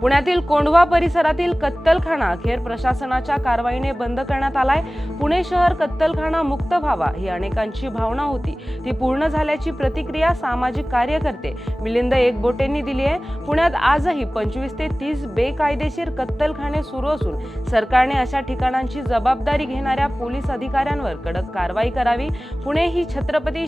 पुण्यातील कोंढवा परिसरातील कत्तलखाना अखेर प्रशासनाच्या कारवाईने बंद करण्यात आलाय. पुणे शहर कत्तलखाना मुक्त व्हावा ही अनेकांची भावना होती. ती पूर्ण झाल्याची प्रतिक्रिया सामाजिक कार्यकर्ते मिलिंद एकबोटेंनी दिली आहे. पुण्यात आजही पंचवीस ते तीस बेकायदेशीर कत्तलखाने सुरू असून सरकारने अशा ठिकाणांची जबाबदारी घेणाऱ्या पोलीस अधिकाऱ्यांवर कडक कारवाई करावी. पुणे ही छत्रपती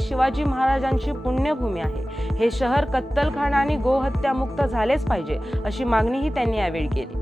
शिवाजी महाराजांची पुण्यभूमी आहे. हे शहर कत्तलखाना आणि गोहत्यामुक्त झालेच पाहिजे अशी मागणी मागणीही त्यांनी यावेळी केली.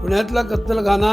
पुण्यातला कत्तलखाना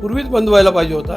पूर्वीच बंद व्हायला पाहिजे होता.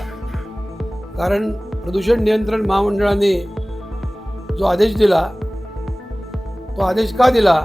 कारण प्रदूषण नियंत्रण महामंडळाने जो आदेश दिला तो आदेश का दिला?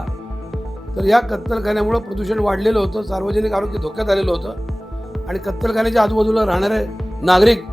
तर या कत्तलखान्यामुळं प्रदूषण वाढलेलं होतं सार्वजनिक आरोग्य धोक्यात आलेलं होतं आणि कत्तलखान्याच्या आजूबाजूला राहणारे नागरिक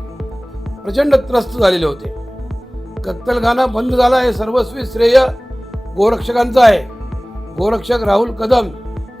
प्रचंड त्रस्त झालेले होते. कत्तलखाना बंद झाला हे सर्वस्वी श्रेय गोरक्षकांचं आहे. गोरक्षक राहुल कदम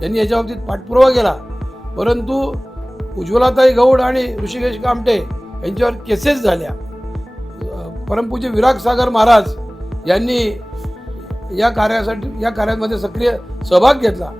यांनी याच्या बाबतीत पाठपुरावा केला. परंतु उज्ज्वलाताई गौड आणि ऋषिकेश कामटे यांच्यावर केसेस झाल्या. परमपूज्य विराग सागर महाराज यांनी या कार्यासाठी या कार्यामध्ये सक्रिय सहभाग घेतला.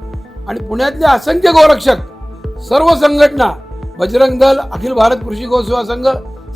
आणि पुण्यातले असंख्य गोरक्षक सर्व संघटना बजरंग दल अखिल भारत कृषी गोसेवा संघ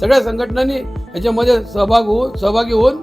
सगळ्या संघटनांनी याच्यामध्ये सहभाग होऊन सहभागी होऊन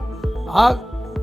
हा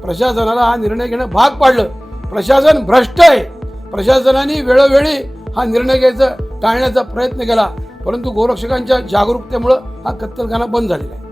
प्रशासनाला हा निर्णय घेणं भाग पाडलं. प्रशासन भ्रष्ट आहे. प्रशासनाने वेळोवेळी हा निर्णय घ्यायचा टाळण्याचा प्रयत्न केला. परंतु गोरक्षकांच्या जागरूकतेमुळं हा कत्तलखाना बंद झालेला आहे.